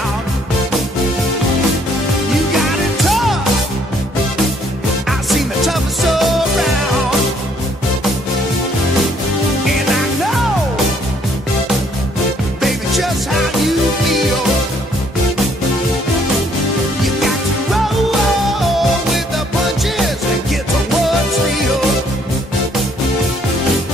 out.